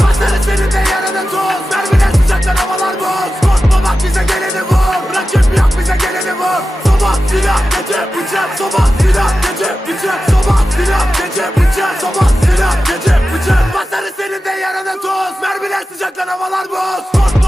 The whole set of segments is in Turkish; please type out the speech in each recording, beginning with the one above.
Başları senin de yarına tuz Mermiler sıcaklar havalar buz Korkma bak bize geleni vur. Rakip yok bize geleni vur. Sabah silah gece bıçak. Sabah silah gece bıçak. Sabah silah gece bıçak. Sabah silah gece bıçak. Başları senin de yarına tuz Mermiler sıcaklar havalar buz Korkma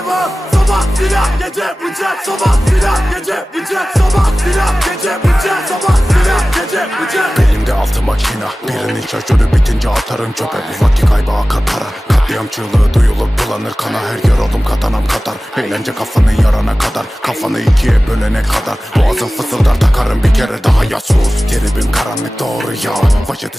vur Sabah silah gece bıçak Sabah silah gece bıçak Sabah silah gece bıçak Sabah silah gece bıçak Elimde altı makina Birinin şarjörü bitince atarım çöpe. Bu vakit kaybı akar para Katliam çığlığı duyulur bulanır kana. Her yer oğlum katanam katar. Eğlence kafanı yarana kadar Kafanı ikiye bölene kadar. Boğazın fısıldar takarım bir kere daha ya. Sus Tribim karanlık doğru ya. Vahşeti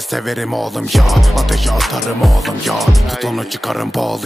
severim oğlum ya. Ateşe atarım oğlum ya. Tut onu çıkarım bağlı